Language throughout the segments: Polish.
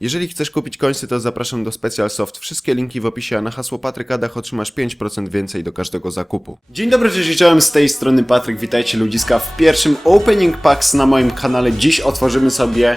Jeżeli chcesz kupić końcy, to zapraszam do Special Soft. Wszystkie linki w opisie, a na hasło Patryk Adach otrzymasz 5% więcej do każdego zakupu. Dzień dobry, cześć, czołem, z tej strony Patryk, witajcie ludziska w pierwszym Opening Packs na moim kanale. Dziś otworzymy sobie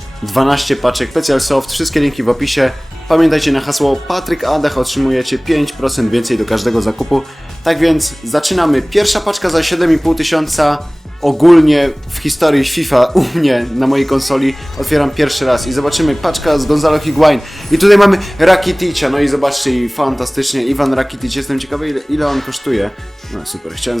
12 paczek Special Soft, wszystkie linki w opisie. Pamiętajcie na hasło Patryk Adach otrzymujecie 5% więcej do każdego zakupu. Tak więc zaczynamy. Pierwsza paczka za 7,5 tysiąca. Ogólnie w historii FIFA u mnie na mojej konsoli otwieram pierwszy raz i zobaczymy. Paczka z Gonzalo Higuain. I tutaj mamy Rakiticza, no i zobaczcie, i fantastycznie, Iwan Rakitic, jestem ciekawy ile, ile on kosztuje. No super, chciałem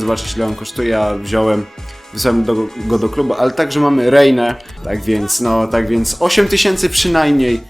zobaczyć ile on kosztuje, a wziąłem, wysłałem do, go do klubu, ale także mamy Reinę, tak więc, no, tak więc 8000 przynajmniej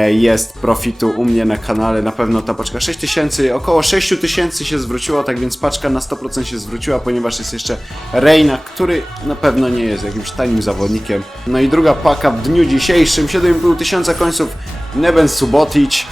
jest profitu u mnie na kanale, na pewno ta paczka 6000, około 6000 się zwróciło, tak więc paczka na 100% się zwróciła, ponieważ jest jeszcze Reina, który na pewno nie jest jakimś tanim zawodnikiem. No i druga paka w dniu dzisiejszym, 7,5 tysiąca końców, Neben Subotic,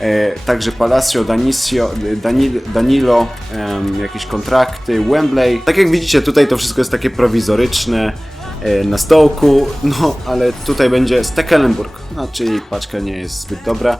E, także Palacio, Danisio, Dani, Danilo, em, jakieś kontrakty, Wembley. Tak jak widzicie, tutaj to wszystko jest takie prowizoryczne e, na stołku, no ale tutaj będzie Stekelenburg, no czyli paczka nie jest zbyt dobra.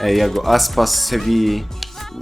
E, jego Aspas z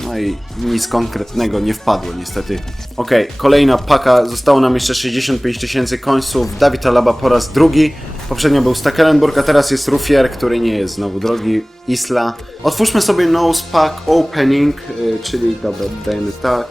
no i nic konkretnego nie wpadło niestety. Okej, kolejna paka, zostało nam jeszcze 65 tysięcy końców, Dawid Alaba po raz drugi. Poprzednio był Stekelenburg, a teraz jest Ruffier, który nie jest znowu drogi. Isla. Otwórzmy sobie Nose Pack Opening, y, czyli dobra, dajemy tak,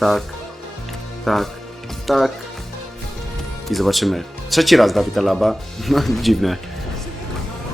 tak, tak, tak. I zobaczymy. Trzeci raz Dawid Alaba. No, dziwne.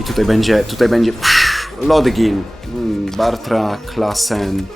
I tutaj będzie, tutaj będzie psz, Lodgin, mm, Bartra, Klasen.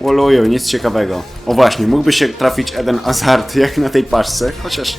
Wolują, nic ciekawego. O właśnie, mógłby się trafić Eden Hazard jak na tej paczce, chociaż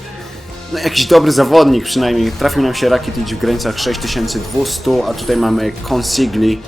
no jakiś dobry zawodnik przynajmniej. Trafił nam się Rakitic w granicach 6200, a tutaj mamy Consigli.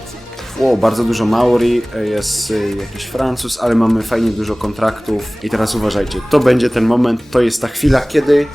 Wow, bardzo dużo Maori, e, jest e, jakiś Francuz, ale mamy fajnie dużo kontraktów. I teraz uważajcie, to będzie ten moment, to jest ta chwila, kiedy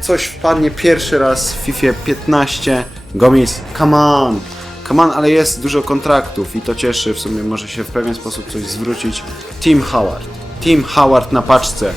coś wpadnie pierwszy raz w FIFA 15. Gomis, come on! Come on, ale jest dużo kontraktów i to cieszy, w sumie może się w pewien sposób coś zwrócić. Tim Howard. Tim Howard na paczce.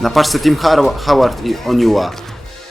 Na paczce Har- Howard i Oniła.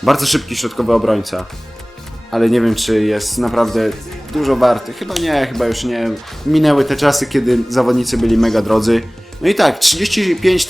Bardzo szybki środkowy obrońca. Ale nie wiem, czy jest naprawdę dużo warty. Chyba nie, chyba już nie. Minęły te czasy, kiedy zawodnicy byli mega drodzy. No i tak, 35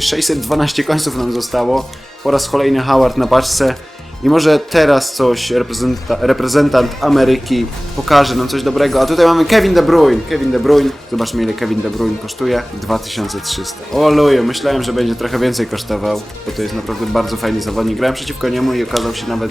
612 końców nam zostało. Po raz kolejny Howard na paczce. I może teraz coś reprezenta- reprezentant Ameryki pokaże nam coś dobrego. A tutaj mamy Kevin De Bruyne. Kevin De Bruyne. Zobaczmy ile Kevin De Bruyne kosztuje. 2300. O luju, myślałem, że będzie trochę więcej kosztował, bo to jest naprawdę bardzo fajny zawodnik. Grałem przeciwko niemu i okazał się nawet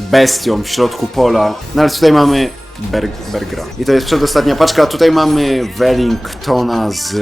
bestią w środku pola. No ale tutaj mamy Berg. I to jest przedostatnia paczka. Tutaj mamy Wellingtona z...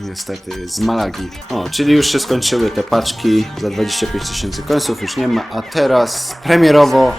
Niestety, z Malagi. O, czyli już się skończyły te paczki za 25 tysięcy końców, już nie ma. A teraz premierowo,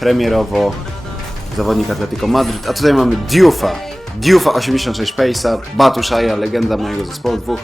premierowo zawodnik Atletico Madryt. A tutaj mamy Diufa. Diufa 86 pace'a, Batuszaja, legenda mojego zespołu, dwóch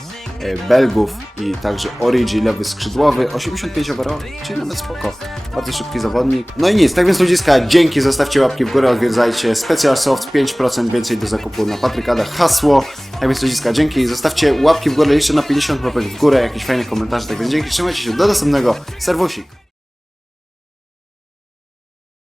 Belgów i także Origi, lewy skrzydłowy, 85 overall, czyli nawet spoko. Bardzo szybki zawodnik. No i nic, tak więc ludziska, dzięki, zostawcie łapki w górę, odwiedzajcie Special Soft, 5% więcej do zakupu na Patrykada, hasło. Tak więc ludziska, dzięki, zostawcie łapki w górę, liczę na 50 łapek w górę, jakieś fajne komentarze, tak więc dzięki, trzymajcie się, do następnego, serwusik.